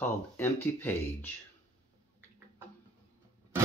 called Empty Page. I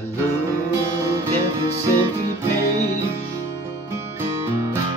look at this empty page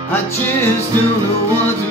I just don't know what to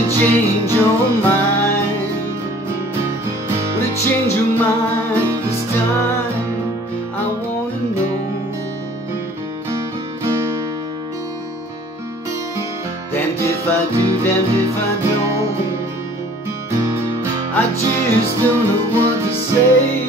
it change your mind? Would it change your mind this time? I wanna know. Damned if I do, damned if I don't. I just don't know what to say.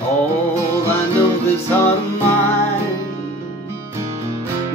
All I know this heart of mine.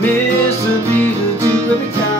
Beat or two every time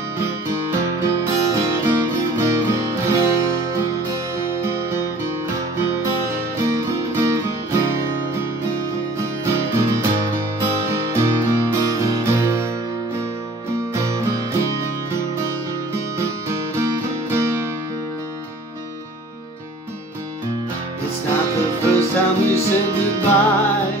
time we said goodbye.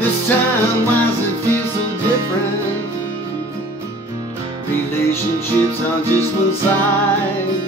This time, why does it feel so different? Relationships are just one side.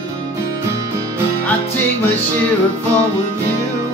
I take my share of fall with you.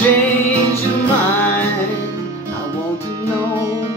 change your mind. I want to know.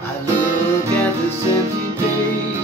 I look at this empty page.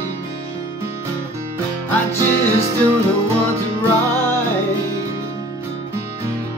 I just don't know what to write.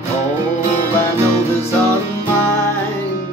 All I know is out of mind